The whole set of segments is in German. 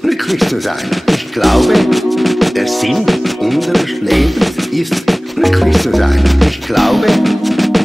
glücklich zu sein. Ich glaube, der Sinn unseres Lebens ist, glücklich zu sein. Ich glaube,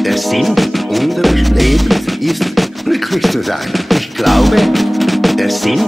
der Sinn unseres Lebens ist, glücklich zu sein. Ich glaube, der Sinn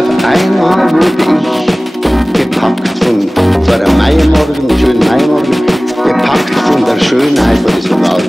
auf einmal wurde ich gepackt von, es war ein Maimorgen, ein Maimorgen, gepackt von der Schönheit von diesem Wald.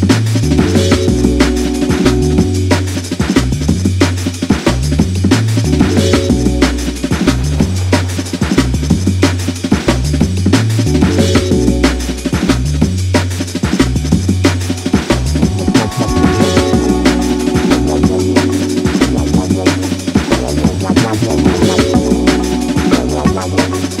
Thank